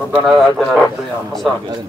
ربنا آتنا في الدنيا حسنة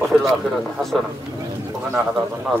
وفي الآخرة حسنة وقنا عذاب النار.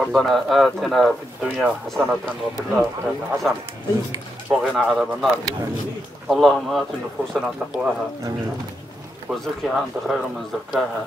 ربنا آتنا في الدنيا حسنة وفي الآخرة حسنة وقنا عذاب النار. اللهم آت نفوسنا تقواها وزكها أنت خير من زكاها.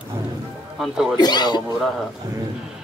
أنت وليها ومولاها.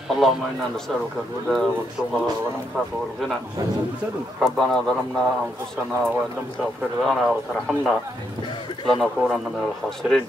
اللهم إنا نسألك الهدى والتقى والإنفاق والغنى. ربنا ظلمنا أنفسنا وإن لم تغفر لنا وترحمنا لنكونن من الخاسرين.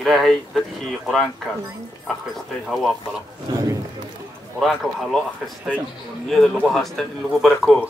إلهي ذكي قرآنك أخرستي هو أفضل قرآنك وحال وحلو أخرستي ونيد اللغة هاستن اللغة بركوه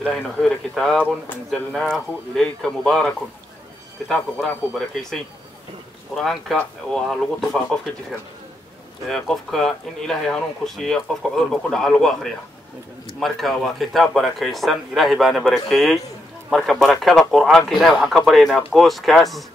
إلهي نحور كتاب أنزلناه إليك مبارك. كتاب قرآنك بركيسي قرآنك وحلو طفاقك جفن. Qofka in ilaahay hanuunku siiya qofka cudurka ku dhaca lagu akriya marka waa kitaab barakaysan ilaahay baana barakeeyey. Marka barakada qur'aanka ilahay waxaan ka baryaynaa qooskaas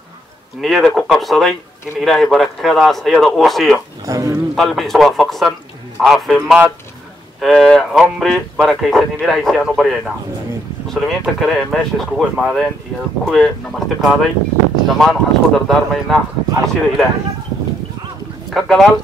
niyada ku qabsaday in ilaahay barakadaas iyada uu siiyo. Qalbi iswaafaqsan caafimaad cumri barakaysan in ilaahay si aan u baryaynaa. Muslimiinta kale ee meesha iskugu imaadeen iyo kuwii namarti qaaday dhammaan waxaan isku dardaarmaynaa cabsida ilaahay. Ka gadaal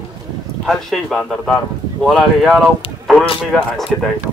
hal shay baan dardaarmay walaalayaalow dulmiga aan iska daayno.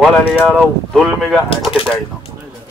Walaalayaalow dulmiga aan iska daayno.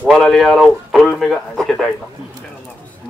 Walaalayaalow dulmiga aan iska daayno.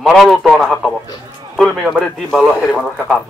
Maradu doona ha qabo. Dulmiga mara diin baa loo xiri marmarka qaar.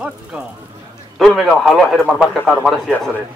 Dulmiga waxaa loo xiri marmarka qaar mara siyaasadeed.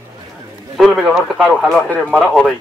Dulmiga marmarka qaar waxaa loo xiri mara oday.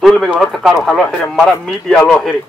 Dulmiga marmarka qaar waxaa loo xiri mara media loo xiri.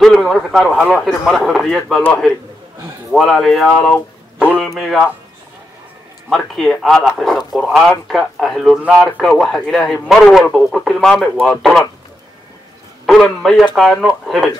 Dulmiga marmarka qaar waxaa loo xiri mara xorriyad baa loo xiri. Walaalayaalow dulmiga markii aad akriso qur'aanka ahlunaarka waxa ilaahay mar walba uu ku tilmaamay waa dulan. Dulan ma yaqaano hebel.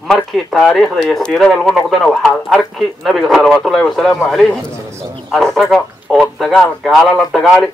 Markii taariikhda iyo siirada lagu noqdana waxaad arki nabiga salawaatullaahi wasalaamu calayhi asaga oo dagaal gaalo la dagaali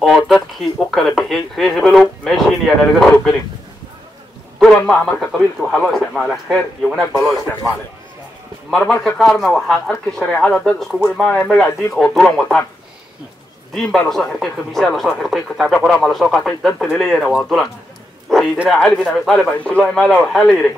oo dadkii u kala bixiyey reer hebelow meeshiina yaana laga soo gelin. Dulan maaha marka qabiilkii waxaa loo isticmaalay kheer iyo wanaag baa loo isticmaalay marmarka qaarna waxaad arki shareecada dad iskugu imaanaya magac diin oo dulan wataan. Diin baa la soo xirtay khamiisyaa la soo xirtay kitaabya qur'aan baa la soo qaatay danta laleeyahayna waa dulan. Sayidina cali bin abi taalib baa intii loo imaada waxaa la yidhi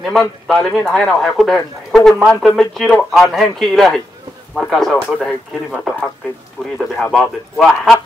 niman daalimiin ahayna waxay ku dhaheen xugun maanta ma jiro aan ahayn kii ilaahay. Markaasaa wuxuu dhahay kelimatu xaqin uriida bihaa baatil. Waa xaq.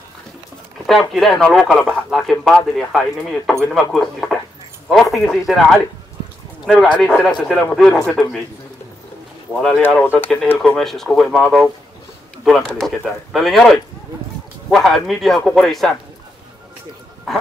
Kitaabki ilahayna lagu kala baxa laakiin baatil iyo khaa'inimo iyo tuuganima ku hoos jirta. Waa waqtigii sayidina cali nabiga calayhi salaatu wasalaam mudeer buu ka dambeeyey walaalayaalow dadkan ehelkoo meesha iskugu imaado dulanka la iska daayo. Dhalinyaroy waxa aad miidiyaha ku qoraysaan?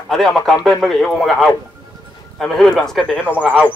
Adiga ama kambeen magacii u magacaaw. Ama hebel baan iska dhicin u magacaaw.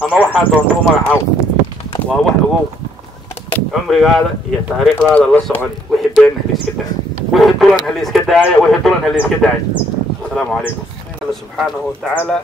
Ama waxaa doonta u magacaaw. Waa wax ogow. Cumrigaada iyo taariikhdaada la socon. Wixii beenna hala iska daayo. Wixii dulan hala iska daayo. Wixii dulan hala iska daayo. Asalaamu calaykum. Subxaanahu watacaala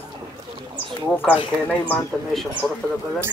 isugu kaan keenay maanta meesha quruxda badan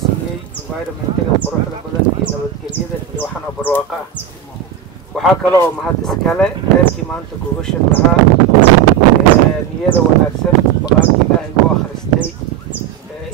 environmentiga quruxda badan iyo nabadgelyada iyo waxaana barwaaqo ah waxaa kale oo mahad iskale reerkii maanta gogashan lahaa niyada wanaagsan qur-aanka ilaahay u akhristay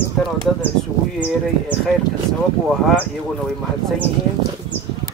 intanoo dad isugu yeeray ee khayrka sabab u ahaa iyaguna way mahadsan yihiin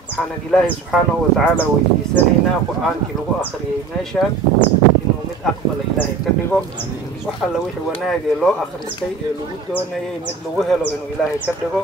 waxaanan ilaahay subxaanahu watacaala weydiisanaynaa qur-aankii lagu akhriyey meeshaan inuu mid aqbala ilaahay ka dhigo wax alla wixii wanaagee loo akhristay ee lagu doonayay mid lagu helo inuu ilaahay ka dhigo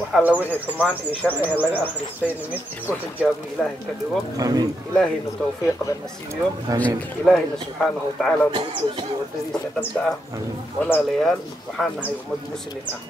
wax alla wixii xumaan iyo sharci ee laga akhristayna mid ku xijaabno ilaahay ka dhigo ilaahayna tawfiiqdana siiyo ilaahayna subxaanahu watacaala nagu toosiyo wadadiisa dhabta ah. Walaalayaal waxaan nahay ummad muslim ah.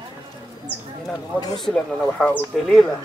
Inaan ummad muslimnana waxaa uu daliil ah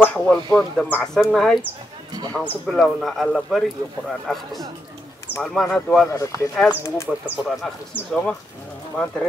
wax walboon damacsannahay waxaan ku bilownaa alla bari iyo qur'aan akhris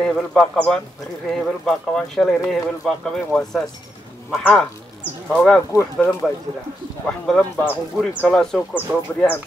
hebel baa qabaan beri ree hebel baa qabaan shalay ree hebel baa qabeen waa saas maxaa xoogaa guux badan baa jira wax badan baa hunguri kalaa soo kordhoo baryahan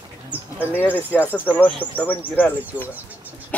xilliyada siyaasadda loo shabdhaban jiraa la joogaa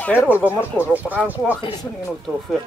reer walba marka wuxuu qur-aanka u akhrisan inuu tawfiiq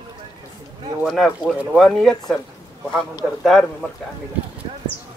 iyo wanaag u helo waa niyadsan waxaan u dardaarmi marka aniga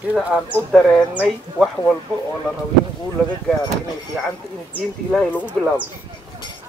sida aan u dareennay wax walba oo la rabo in guul laga gaaro inay fiicanta in diinta ilaahay lagu bilaabo.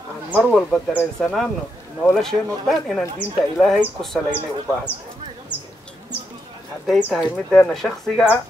Aan mar walba dareensanaano nolosheenoo dhan inaan diinta ilaahay ku salaynay u baahan. Hadday tahay mideenna shaksiga ah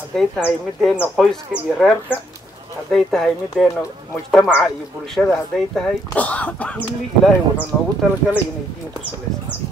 hadday tahay mideenna qoyska iyo reerka hadday tahay mideena mujtamaca iyo bulshada hadday tahay kulli ilaahay wuxuu noogu talagalay inay diin ku salaysnaato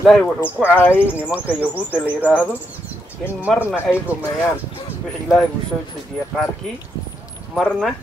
ilaahay wuxuu ku caayay nimanka yahuudda la yidhaahdo in marna ay rumeeyaan wixii ilaahay uu soo dejiyey qaarkii marna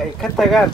ay ka tagaan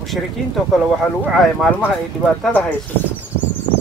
mushrikiinta oo kale waxaa lagu caayay maalmaha ay dhibaatada haysato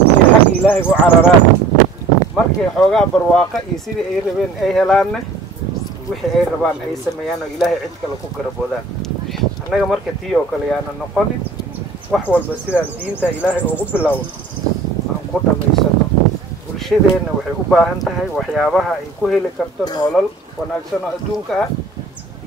inay xagga ilaahay u cararaan markay xoogaa barwaaqa iyo sidii ay rabeen ay helaanne wixii ay rabaan ay sameeyaan oo ilaahay cid kale ku garabodaan annaga marka tii oo kale yaana noqonin wax walba sidaan diinta ilaahay ugu bilowno aan ku dhammaysano bulshadeenna waxay u baahan tahay waxyaabaha ay ku heli karto noolal wanaagsan oo adduunka ah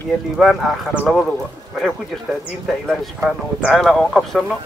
iyo liibaan aakhara labaduba. Waxay ku jirtaa diinta ilaahay subxaanahu watacaala oon qabsano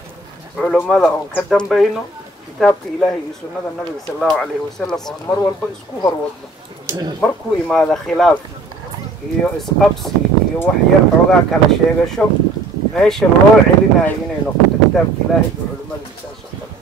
culummada oon ka dambayno kitaabka ilaahay iyo sunnada nabiga sala allahu calayhi wasalam oon mar walba isku horwadno markuu imaado khilaaf iyo isqabsi iyo wax yar xoogaa kala sheegasho meesha loo celinayo inay noqoto kitaabka ilaahay iyo culimmadiisa saas oo kale.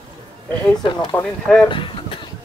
Ee aysan noqonin xeer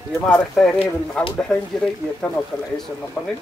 السلام عليكم. ريه بالمحاول دحين جري يتنو كل عيسى النقنين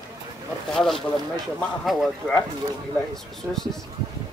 مرت هذا البلد ماشي معها ودعاء إله إسحسوسس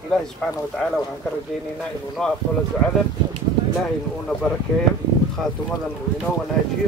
إله سبحانه وتعالى وحنكر جينينا إنه نوقف ولا زعل إله إنه نبرك خاتم ذن وينو ناجي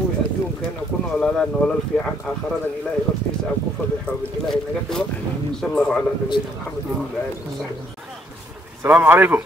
هو يأجون كان أكون ولا لا ولا في عن آخر ذن إله أرتيس أو كفر بحب إله نجده صلى الله على النبي محمد وعلى آله وصحبه السلام عليكم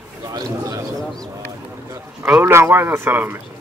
أهلا السلام عليكم.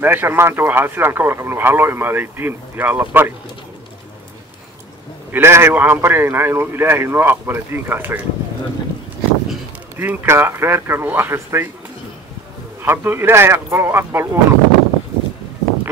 Meeshan maanta waxaa sidaan ka warqabna waxaa loo imaaday diin ya alla bari. Ilaahay waxaan baryaynaa inuu ilaahay noo aqbalo diinka asaga. Diinka reerkan uu akhristay hadduu ilaahay aqbalo oo aqbal uu noqdo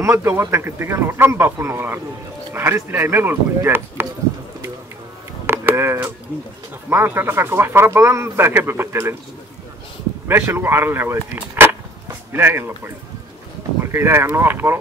ummadda waddanka degan oo dhan baa ku noolaan. Naxariista ilaahay meel walba gaadi maanta dhaqanka wax fara badan baa ka bebedelan. Meesha lagu caran lahaa waa diinka ilaahay in la baryo marka ilaahay ha noo aqbalo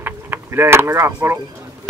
ilaahay ha naga aqbalo.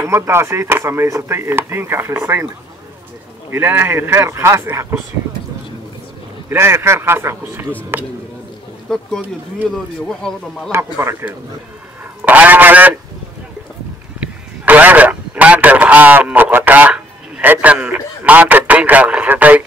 Ummaddaasayta samaysatay ee diinka akhristayna ilaahay khayr khaas ah ha ku siiyo. Ilaahay khayr khaas ah ku siiyo. Dadkooda iyo dunyadooda iyo waxooda dhamma allaha ku barakeeyo waxaan umaleen ducada maanta waxaa muuqataa ciddan maanta diinka akhrisatay.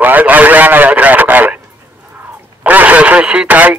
Waa cid cawyaana waa cid raafaqaale quusay soo sii tahay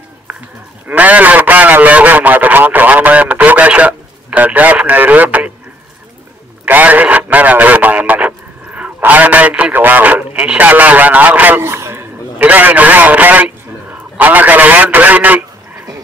meel walbaana looga imaado maanta waxaan umalaya madoogaasha dadaaf nairobi gaaris meelaan laga imaanan male waxaan diinka waa aqbal. Insha allah waana aqbal. Ilaahayna wuu aqbalay. Annagana waan ducaynay.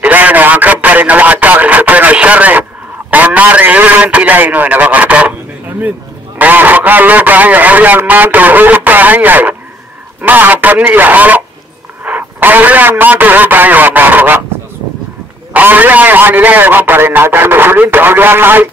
Ilaahayna waxaan ka barina waxaad ka akhrisateen oo shar eh oo naar iyo weynka ilaahay inuu inaga qabto. Muwaafaqaa loo baahan yahay cawryaan maanta wuxuu u baahan yahay. Ma aha badni iyo xoolo. Cawryaan maanta wuxuu u baahan yahay waa muwaafaqa howlyaha waxaan ilaahay uga baraynaa haddaan mas'uuliyiinta howlyaal nahay.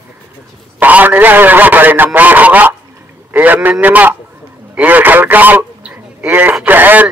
Waxaan ilaahay uga baraynaa muwaafaqa iyo midnimo iyo kalgacal iyo isjeceel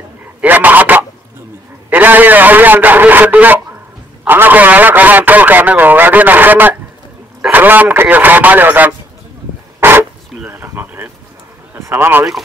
iyo maxaba. Ilaahay inuu howlyaan dhexdiisa dhigo annagoo nala qabaan tolka annaga ogaadii nafsane islaamka iyo soomaaliya oo dhan. Bismillahi raxmaan raxiim calaykum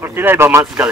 horta ilaahay baa maanta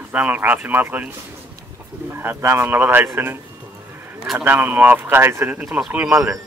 haddaanan caafimaad qabin. هدانا haddaanan nabad haysanin haddaanan muwaafaqo haysanin inta masku iman leh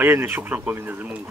وين شكرا من زمونك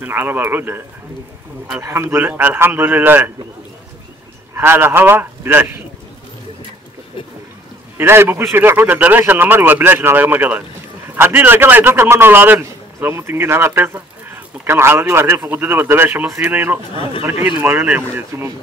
من عرب عودة الحمد لله الحمد لله. هذا هوا بلاش. إلهي بقولش ريح عودة. دباش النمر وبلاش نلاقي ما قدر هدي لا قدر يتذكر منه ولا العالم لو متنجين أنا بيسا. كان عالي وارتين فوق الدبا دباش مصينا ينو. مركين ما لنا يا مجد سمونك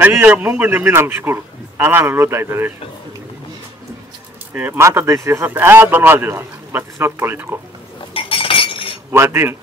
هذه ممكن يمينا مشكور. أنا لا أدري أنا تدري سياسة أنا من هذا أنا it's not أنا ودين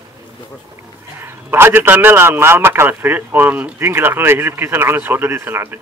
بحاجة أنا عن مال أنا كان في أنا دين كل أنا يهلب كيسة أنا الصورة دي أنا عبد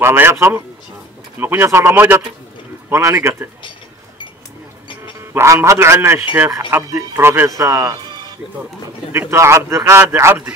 والله أنا ما كنا صورة ما جت وأنا نجت وعن هذا علنا الشيخ عبد بروفيسور دكتور عبد القادر عبدي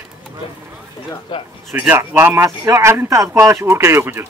سجاع وما يو أنت أذكر شو أوركي يو كجرت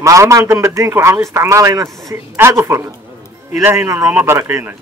ما لما أنتم بدينك وحنا استعمالنا أدفر إلهنا نوما بركينا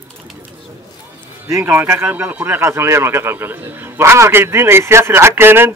دينك وان كقلب قال كوريا قاسم ليه وان كقلب قال وحنا ركي الدين أي سياسي لعب كينن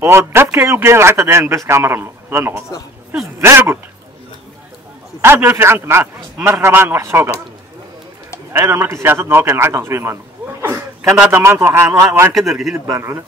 ودتك يو جين حتى دين بس كامرنا لا نقول is very good. Aad bay u fiican tahay macaa ma rabaan wax soo gal. Ayadan markii siyaasadda oo keen lacagtan isugu imaano. Kan hadda maanta waxaan waan ka dergay hilib baan cuna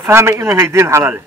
fahmay inay haydiin xalaale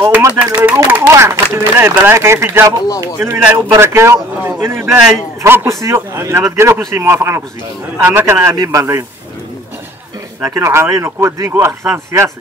oo ummaddan ay u u akhrisato inuu ilaahay balaayo kaga xijaabo inuu ilaahay u barakeeyo inuu ilaahay roob ku siiyo nabadgelyo ku siiyo muwaafaqana ku siiyo annakana aamiin baan leeyahay laakiin waxaan leeyahay kuwa diinka u akhrisaan siyaasi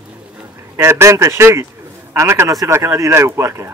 ee beenta sheegi annakana si laakiin adi ilaahay uu ku arkaya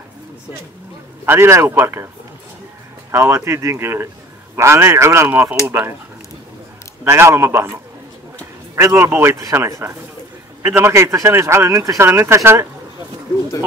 adi ilaahay uu ku arkaya taa waa tii diinka wixii waxaan leeyahay cawlaan muwaafaqo u baahan dagaal uma baahno cid walba way tashanaysaa cidda markay tashanayso waxaa la nin tashada nin tashade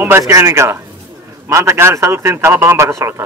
unbaa iska celin karaa maanta gaarisaad ogtahin tala badan baa ka socota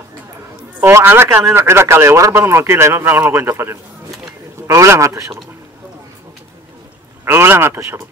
oo anakaan inu cido kale warar badan waan ka helay noqo inta fadhin cowlan ha tashado cowlan ha tashado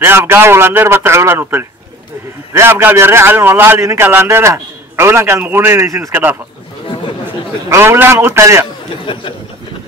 ree afgaawo landheer bata cowlan u tali ree afgaab iyo ree calin walaali ninkaa landheeraha cowlanka aad muquunaynaysin iska dhaafa cowlan u taliya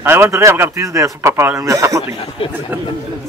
I want to ree afgaab Tuesday as papa and we are supporting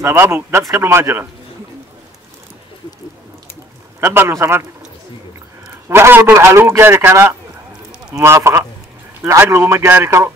sababu dad iska dhumaan jira dad baa dhunsanaanta wax walba waxaa lagu gaari karaa muwaafaqa lacag laguma gaari karo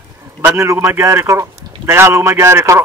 badni laguma gaari karo dagaal laguma gaari karo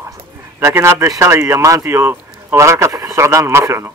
laakiin hadda shalay iyo maanta iyo wararka socdaan ma fiicno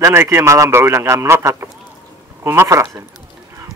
dan ay ka yimaadaan ba wiilan am not happy kuma faraxsan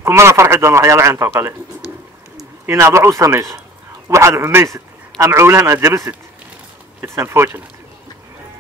kumana farxi doono waxyaaba cinta oo kale inaad wax u samayso waxaad xumaysid أم عولان aad it's unfortunate.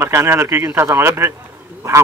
مركان هذا الكيك ani hadalkayga intaasaan naga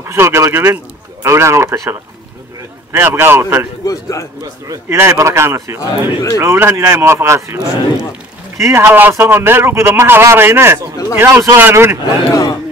bixi قبل قبل. عولان أو تشرق لا رياب أو طلي إلهي بركانا سيو. عولان إلهي موافقة سيو. كي حلا وصلنا ميل عقود ما حضارينا إلهي سوى أنوني.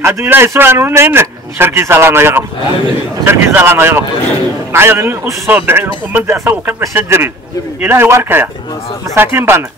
حدو إلهي سوى أنوني هنا شركي سالانا يغب. شركي سالانا يغب. معايا ذن أصو بحين ومن أمم دي أسو كرد الشجري إلهي واركا مساكين بانا.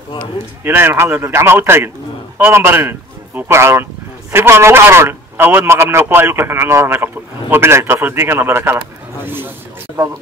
إلهي محمد الله جمعه وتاجن. أظن برين وكوعرون سيفو أنا وعرون أود ما قمنا كوا يك حن عنا أنا قبته وبالله تفضل دينك أنا بركة له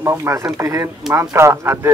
ما ما سنتين ما أنت عند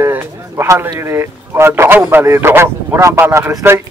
بحال يري ودعاء بالي دعاء مرام بالآخر استي.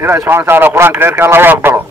إلى سبحانه وتعالى القرآن كنير كان الله أكبره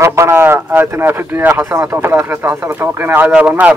ربنا آتنا في الدنيا حسنة وفي الآخرة حسنة وقنا عذاب النار.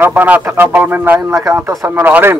ربنا تقبل منا إنك أنت السميع العليم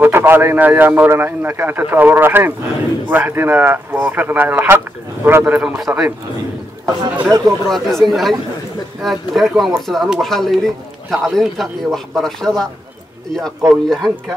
وتب علينا يا مولانا إنك أنت التواب الرحيم واهدنا ووفقنا إلى الحق ولا طريق المستقيم reerku waa barwaaqaysan yahay aad reerka waan warsada anugu waxaa la yidhi tacliinta iyo waxbarashada iyo aqoon-yahanka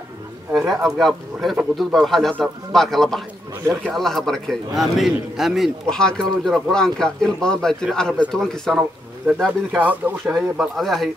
reer afgaab reerka qudud baa waxaa la hadda baarka la baxay reerkii allaha barakeeyo آمين آمين waxaa kaloo jira qur-aanka il badan baa jira carab ee tobankii sano dadhaab idinkaa hadda u shaheeyey bal adeahay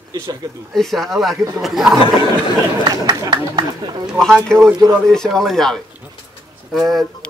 isha allah ka duwaya waxaan kaloo jiro la ii sheego la yaabay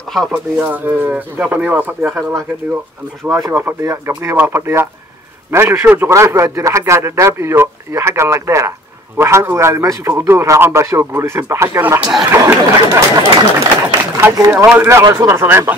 waxaa fadhiya gafanihii baa fadhiya khayr allah ka dhigo xushmaashii baa fadhiya gabdhihii baa fadhiya. Meesha show juqraafi baa jira xaggaa dhadhaab iyo iyo xaggan lagdheera وحن أقولي ماشي فقدور رعون بشو قولي سنبا حق لنا حق لا لا صدر سنين بقى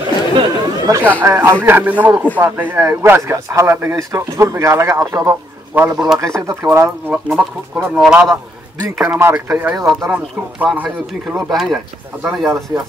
مركا عبيها من نمر كفاقي واسكا حلا بجيستو ظلم على جا عبصادو ولا برواقي سيدتك ولا نمط كل النورادة دين كان مارك تي أيضا هذانا نسكو فان هاي الدين كله بهيا هذانا يا رسي يا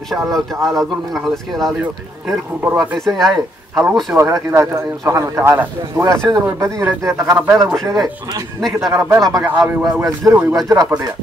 إن شاء الله تعالى ظلم من حلاسكي لاليو تركوا برواقي سيدتك ha lagu wakiilka ilaahi ta- subxaana watacaala ugaasyadan way badan yihiin dee dhaqanabeelha buu sheegay ninka dhaqanabeelha magacaabay waa ugaas jira wey ugaas jiraa fadhiya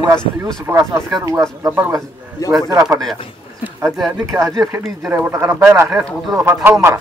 ugaas yuusuf ugaas askar ugaas dhabar ugaas jiraa fadhiya hadee ninka hajiifka dhihi jiray war dhaqanabeelha reer fuqduda faataxa u mara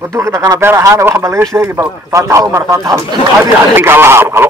baduuqi dhaqanabeel ahaana wax ba laga sheegi bal faataxa u mara faataxa diinka allaha abqalo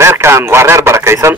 reerkan waa reer barakaysan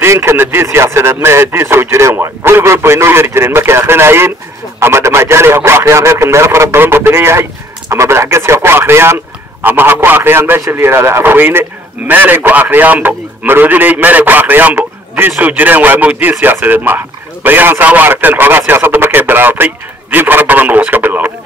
diinkana diin siyaasadeed ma ahe diin soo jireen waay. Weligood bay noo yari jireen markay akrinayeen ama dhamaajaali ha ku akriyaan reerkan meelo fara badan buu degan yahay ama madaxgesi ha ku akriyaan ama ha ku akriyaan meesha la yidhahda afweyne meelay ku akriyaanbo maroodiley meelay ku akriyaanbo diin soo jireen waay mo diin siyaasadeed ma aha. Saa u aragteen xoogaa siyaasadda markay bilaabatay diin fara badan wuu iska bilowday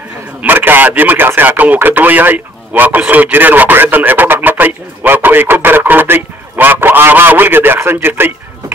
marka diimanka asagaa kan wuu ka duwan yahay waa ku soo jireen waa ku ciddan ay ku dhaqmatay waa ku ay ku barakowday waa ku aabaa weligeed ay aksan jirtay.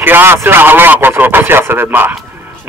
Kaa sidaa ha loo aqoonsado ku siyaasadeed ma aha.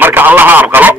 Marka allaha abqalo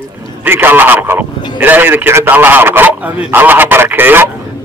diinka allaha abqalo ilaahay idinkii cidda allaha abqalo allaha barakeeyo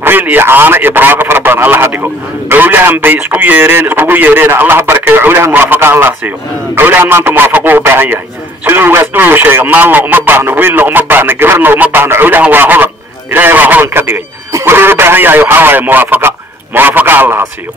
wiil iyo caano iyo barwaaqo fara badan allaha dhigo. Cowlahan bay isku yeereen iskugu yeereen allaha barakeeyo cowlahan muwaafaqa allah siiyo. Cowlahan maanta muwaafaqo u baahan yahay. Siduu ugaas dhuu sheega maalna uma baahno wiilna uma baahno gabarna uma baahno cowlahan waa hodan ilaahay baa hodan ka dhigay wuxuu u baahan yahay waxaa waaye muwaafaqa muwaafaqa allaha siiyo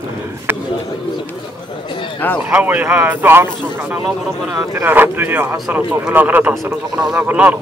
ها دعاء نصرك اللهم ربنا في الدنيا حسنة وفي الآخرة حسنة وقنا عذاب النار.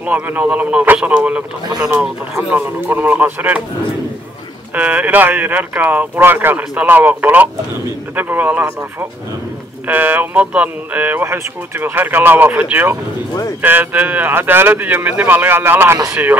اللهم إنا ظلمنا أنفسنا وإن لم تغفر لنا وترحمنا لنكون من الخاسرين. آه، إلهي ريرك قرآنك أخرست الله وأقبله دنبك الله ضعفه آه، ومضن آه، واحد سكوتي بالخير كله وافجيو. آه، عدالة دي من دي ما لقى على الله نسيو.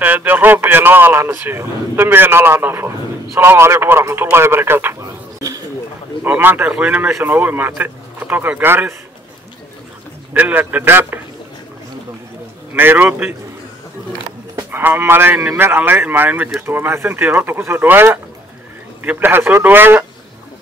ده الرب ينوى الله نسيو. دم ينوى الله نافع السلام عليكم ورحمة الله وبركاته. وما أنت أخوينا ما يسمعوا ما أنت أتوقع جارس إلا الدب نيروبي. هم مالين نمر أن لا مالين مجرت وما سنتي رتو كسر دوايا. جبتها سود دوايا.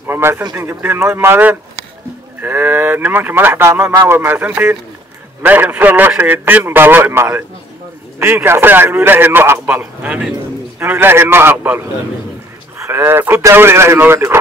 وما سنتي جبتها نوي مالين nimankii madaxdaa noo imaan waa mahadsantihiin meeshan sida loo sheegay diin unbaa loo imaaday. Diinka asagaa inuu ilaahay noo aqbalo. Inuu ilaahay noo aqbalo. Ku daawada ilaahay nooga dhigo.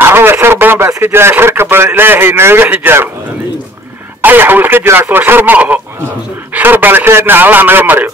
Carrada shar badan baa iska jiraa sharka badan ilaahay nagaga xijaabo. Ayax wuu iska jiraa soo shar ma aho shar baa la sheegay dhinac allah naga mariyo.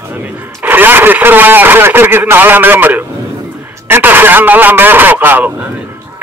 Siyaasi shar waaya asagana sharkiisa dhinac allah naga mariyo. Inta fiicanna allah nooga soo qaado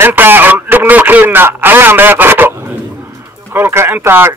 intaa on dhib noo keenna allah naga qabto kolka intaa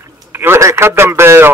wixii ka dambeeyo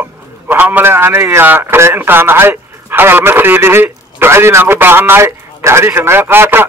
waxaan u malayn aniga ree intaan ahay hadal ma siilihi ducadiinaan u baahannahay taxdiisha naga qaata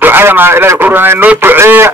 ducadana ilaahay ku ranay noo duceeya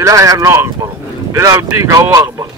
ilaahay ha noo aqbalo ilaahu diinka u aqbal.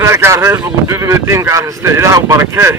Reerkaa reer fugududuba diinka akrista ilaahu barakee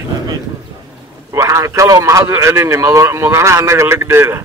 waxaan kaloo mahad u celini mudanaha naga legdheeda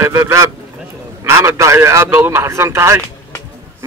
ee dhadhaab maxamed daahiye aad baad u mahadsan tahay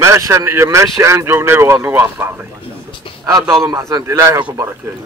meeshan iyo meeshii aan joognayba waad nagu anfacday aad baad u mahadsantahay ilaahay ha ku barakeeyo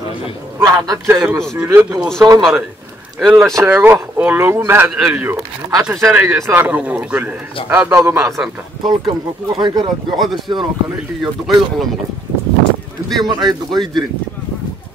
ruuxa dadka ee mas'uuliyaddu uu soo maray in la sheego oo loogu mahad celiyo hata sharciga islaamka uu ogol yahay aad baad u mahadsantahay tolka muxuu ku waxayn karaa ducada sidan oo kale iyo duqayda oo la maqlo intii man ay duqay jirin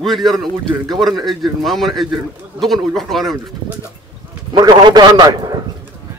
wiil yarna uu jirin gabarna ay jirin maamana ay jirin duqna wax dhaqaanay ma jirto marka waxaan u baahannahay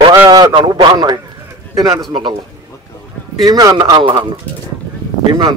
oo aad aan u baahannahay inaan ismaqalno iimaanna aan lahano iimaan.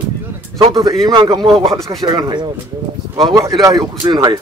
Sababtata iimaanka maaha wax iska sheeganhaya waa wax ilaahay uu ku siinhaya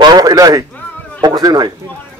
waa wax ilaahay uu ku siinhaya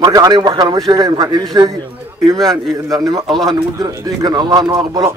marka aniga wax kale ma sheegay maxaan idin sheegi iimaan iyo islaamnimo allah nagu dira diinkana allah noo aqbalo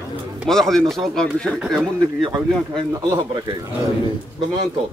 madaxdiina soo qaabishay ee mudninka iyo cawliyaanka hayna allah barakeeyo dhammaantood.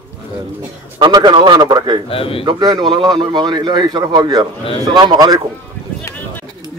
Annakana allahna barakeeyo gabdhaheenna walaalaha noo imaadanaya ilaahay sharafaa u yeelo asalaamu calaykum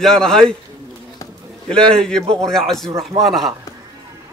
yaan ahay ilaahaygii boqorka casiiraxmaan ahaa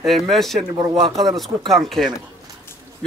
ee meeshan barwaaqadan isku kaan keenay.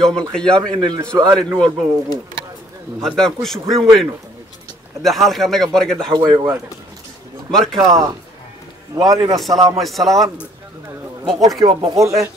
Yowmalqiyaame ina la su'aalay nin walba wa ogow. Haddaan ku shukrin weyno haddee xaalka annaga bariga dhexa waayo ogaada. Marka waan ina salaamay salaan boqolkiiba boqol eh.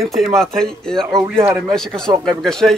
Inta imaatay ee cowlyahana meesha ka soo qayb gashay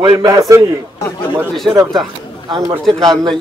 way mahadsan yihiin. Marti sharafta aan marti qaadnay.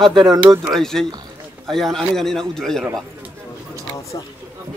Haddana noo ducaysay ayaan anigana inaan u duceeya rabaa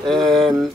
آه،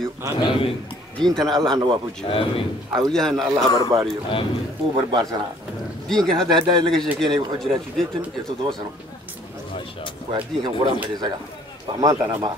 آه، دين تنا الله نوافج آمين. عوليها أن الله برباريو. آمين. هو بربار سنة. دين كان هذا هداي لقى شيء كيني يحج راتي دين تن يتدوس سنة ما شاء الله. وهدين كان قرآن بجزاء بعمان تنا ما.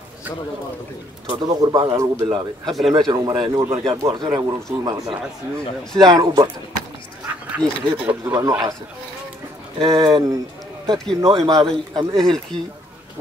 تدوب قربان على قبل الله هب لما يصير عمره نقول بنا كار بوار سنة ورم سوما ولا سيدان أوبرت. دين كده يبغى تدوب نوع عصر dadkii noo imaaday ama ehelkii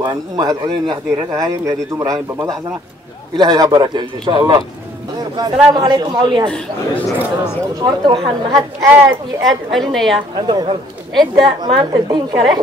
waan u mahad celinayna hadday rag ahaayeen iyo hadday dumar ahaayeenba madaxdana ilaahay ha barakeeyo insha allah السلام عليكم أولياء horta waxaan mahad aad iyo aad u celinayaa cidda maanta diinka leh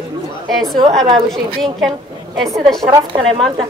ee soo abaabushay diinkan ee sida sharafta leh maanta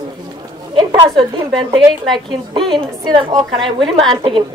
intaasoo diin baan tegey laakiin diin sidan oo kale ah weli ma aan tegin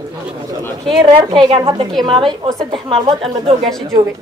kii reerkaygaan hadda ka imaaday oo saddex maalmood aan madoogaasha joogay.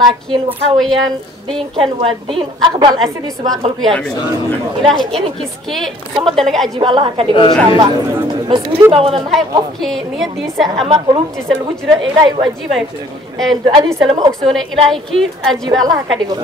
Laakiin waxaa weeyaan diinkan waa diin aqbal ah sidiisuba aqbal ku yahay. Ilaahay idinkiis kii samada laga ajiibo allaha ka dhigo insha allah mas'uuliin baan wada nahay qofkii niyadiisa ama quluubtiisa lagu jiro ee ilaahay u ajiibayo ducadiisa lama ogsoone ilaahay kii ajiiba allaha ka dhigo.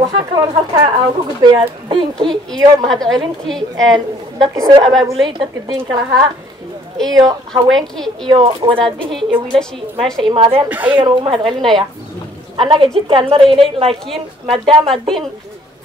Waxaa kaloon halkaa aan ku gudbayaa diinkii iyo mahadcelintii dadka soo abaabulay dadka diinka lahaa iyo haweenkii iyo wadaadihii iyo wiilashii meesha imaadeen ayagana waa u mahad celinaya annaga jidkaan maraynay laakiin maadaama diin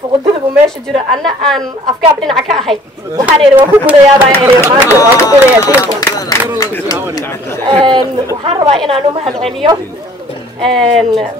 fuqududub uu meesha jiro anna aan afkaab dhinaca ka ahay. Waxaan waan ku gudayaabaa idhi maanta waan ku gudayaa diinka waxaan rabaa inaan u mahad celiyo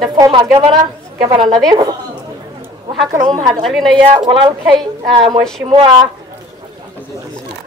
the former governor governor nadiif. Waxaa kaloo u mahad celinayaa walaalkay ah,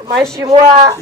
Mheshimiwa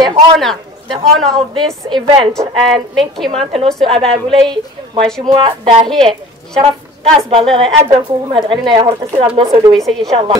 the honor the honor of this event. And ninkii maanta noo soo abaabulay Mheshimiwa Dahiye sharaf qaas baad leedahay aad baan kuugu mahad celinayaa horta sidaad noo soo dhaweysay insha allah.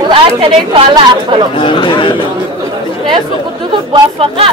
Du'aakaleynto alla aqbalo reerka qududub waafaqa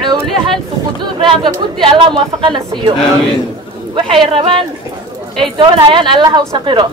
cawliyahanta qududub reerka guddi allah muwaafaqana siiyo waxay rabaan ay doonayaan allaha u saqiro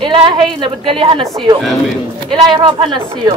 ilaahay nabadgelyo hana siiyo. Ilaahay roob hana siiyo.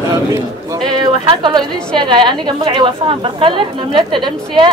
Ee, waxaa kaloo idin sheegaya aniga magacay waa faham barqale nominated mca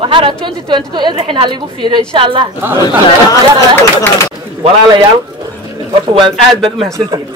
waxaa raa 2022 ilrixin ha liigu fiiriyo insha allah. Walaalayaal horta waa aad baad u mahadsantihiin.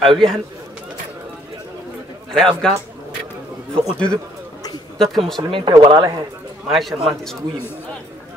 Cawliyahan ree afgaar fuqududub dadka muslimiinta ee walaalaha maashan maanta iskugu yimid.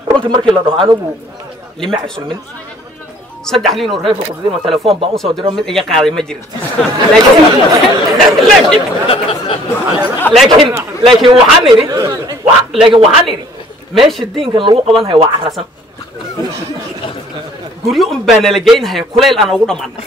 Runtii markii la dhaho anigu lima casumin saddex liin oo reer fuqududin oo telefoon baan u soo diro mid iga qaaday ma jirin. Laakiin laakiin waxaan idhi laakiin waxaan idhi meesha diinkan lagu qabanhayo waa carasan guryo un baa nala geynahaya kulayl aan ugu dhammaanay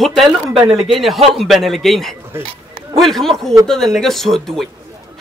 hoteello un baa nala geynaya hool un baa nala geynahaya wiilka markuu waddada naga soo duway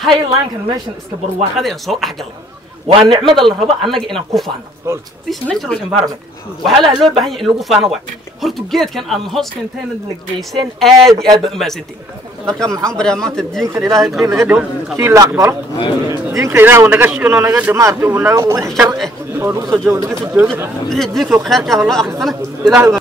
highlinkan meeshan iska barwaaqada aan soo dhex galnay ونعمد الله ربا أنك إنا كفانا this natural environment وحالا لو بهني اللي كفانا واحد هرتو جيت كان أن هوس كنتين نجيسين آد آد ما سنتين marka maxaan barayaa maanta diinkan ilaahay kii laga dhow kii la aqbalo diinka ilaahay uu naga inuu naga dhimaarta uu naga wax shar ah oo lagu soo joogo laga soo joogo wixii diinka khayrka ah loo akhrisana ilaahay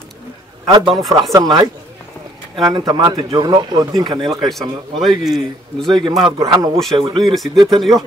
aad baan u faraxsannahay inaan inta maanta joogno oo diinkan ila qaybsanno odaygii musaygii mahad gurxanna wuu sheegay wuxuu yidhi siddeetan iyo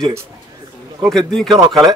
jiray kolka diinkan oo kale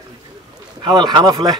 hadal xanaf leh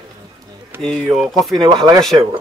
iyo qof inay wax laga sheego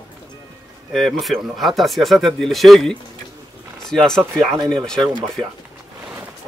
ee ma fiicno hataa siyaasad haddii la sheegi siyaasad fiican inay la sheego unbaa fiican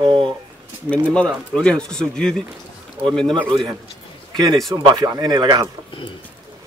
oo midnimada culihan isku soo jiidi oo midnimo culihan keenaysa unbaa fiican inay laga hadlo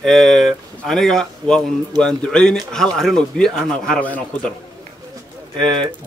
ee aniga waa un waan ducayni hal arrin oo biyo ahna waxaan rabaa inaan ku daro ee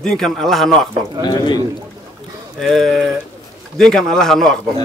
diinkan allaha noo aqbalo ee diinkan allaha noo aqbalo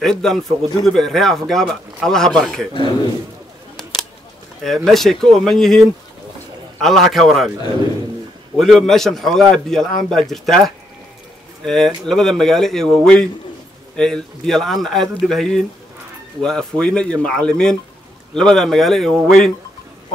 ciddan fuqududuba ee reer afgaaba allaha barkee ee meeshay ka ooman yihiin allaha ka waraabi. Weliba meeshan xoogaa biyo la'aan baa jirtaa. Labada magaalo ee waaweyn ee biyo la'aanna aad u dhibahayiin waa afweyne iyo macallimiin labada magaalo ee waaweyn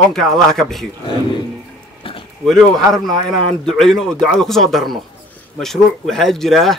oonkaa allaha ka bixiyo weliba waxaan rabnaa inaan ducayno oo ducada ku soo darno. Mashruuc waxaa jiraa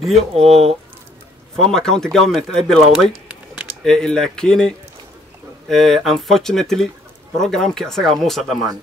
biyo oo former county government ay bilowday laakiin unfortunately programkii asagaa muusa dhammaanin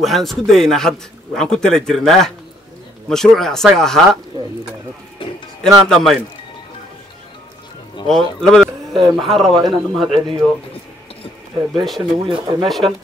waxaan isku dayaynaa hadda waxaan ku tala jirnaa mashruucii asaga ahaa inaan dhammayno. Oo labada maxaan rabaa inaan u mahad celiyo ee, beesha nagu yartay meeshan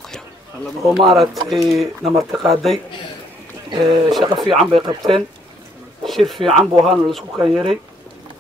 kan yaray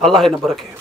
allahayna barakeeyo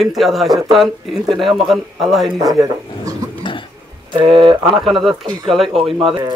intii aad haysataan iyo intii naga maqan allahaynii ziyaadiyo Ee, anakana dadkii kale oo imaaday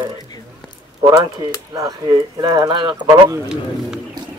qur-aankii la akhriyey ilaahay hanaga aqbalo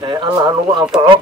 ee, allah ha nagu anfaco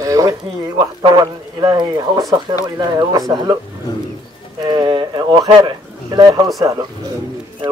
ee, wixii wax tawan ilaahay ha u sakhiro ilaahay ha u sahlo ee, ee, oo khayr ah ilaahay ha u sahlo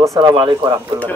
wasalaamu calaykum waraxmatullah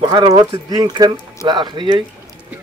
waxaan rabaa horta diinkan la akhriyey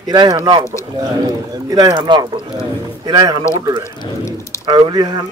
ilaahay ha noo aqbalo ilaahay ha noo aqbalo ilaahay ha nagu dhule awliyahan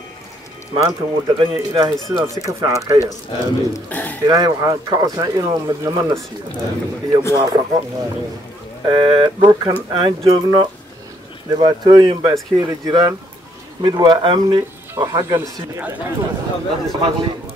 maanta wuu dhaqan yahay ilaahay sidan si ka fiican ka yeelo ilaahay waxaan ka codsanay inuu midnimona siiyo iyo muwaafaqo. Dhulkan aan joogno dhibaatooyin baa iska heli jiraan مدوى أمني وحقا السيد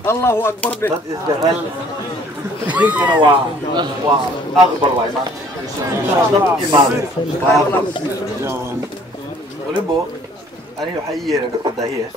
الله أكبر به. تتجهل يمكن و أغبر ولبو أنا احيي ربك الداهية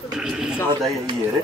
الداهية هي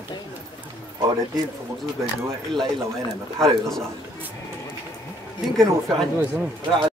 ولا الدين في موضوع بنجوا الا إلا ما أنا مرحله إلى صاحب يمكن هو فعلا راعي.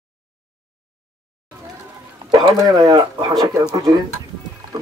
وحرمنا يا وحشك يا كجرين.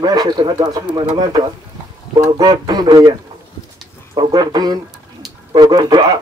Meeshaytan hadda isugu imaana maanta waa goob diin weeyaan. Waa goob diin waa goob duca.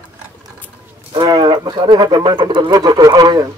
Marka aniga hadda maanta midda nala jirto waxaa weeyaan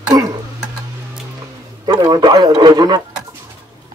in aan ducada aan xoojino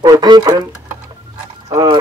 oo diinkan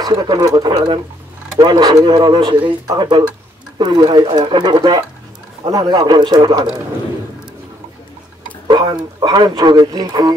sida ka muuqata ficlan waa la sheegay horaa loo sheegay aqbal inuu yahay ayaa ka muuqda. Allah naga aqbala insha allah tacaala. Waxaan waxaan joogay diinkii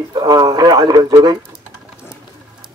reer cali baan joogay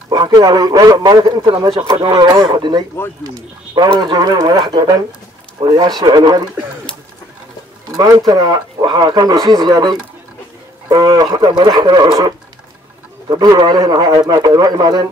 waxaan ka yaabay waa maalinka intana meesha fadhin waa wada fadhinay waa wada joognay madaxdii o dhan odayaashii culimadii maantana waxaa kan loo sii ziyaaday oo hataa madax kale cusub gabdhihii waalihina maata inoo imaadeen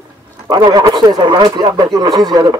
macnaha waxay kutusaysaa maalintii aqbalka inuu sii ziyaadaba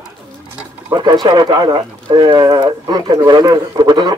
marka insha allahu tacaala diinkan walaalada fuqudadu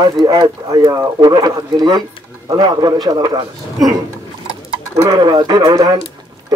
aad iyo aad ayaa uu noo farxad geliyey allah aqbalo insha allahu tacaala wuxuu rabaa diin cawlahan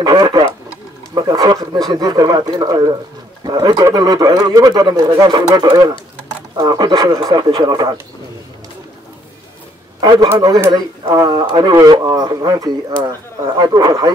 in reerka markaad soo khidmaysin diinta maanta in cidda oo dhan loo duceeyo iyo ummadda o dhan ragaalka loo duceeyana ku darsada xisaabta insha allahu tacaala. Aad waxaan oga helay anigoo run ahaantii aad u farxay.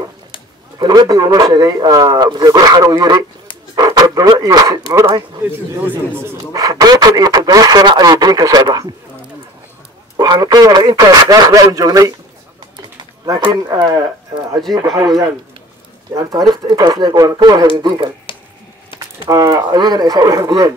Kelmadii uu noo sheegay muse gurxan uu yiri toddoba iyo muxuu dhahay? Siddeetan iyo toddoba sano ayuu diinka socdaa. Waxaan ka yaabay intaas gaasbaa un joognay laakiin cajiib waxaa weeyaan yani taariikhta intaas leeg oonan ka warhaynin diinkan. Ayagana ay saa u xifdiyeen.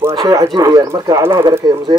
Waa shay cajiib weeyaan. Marka allaha barakeeya muse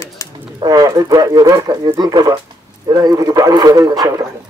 cidda iyo reerka iyo diinkaba ilahay idinka ducadiisa helina insha allah tacaala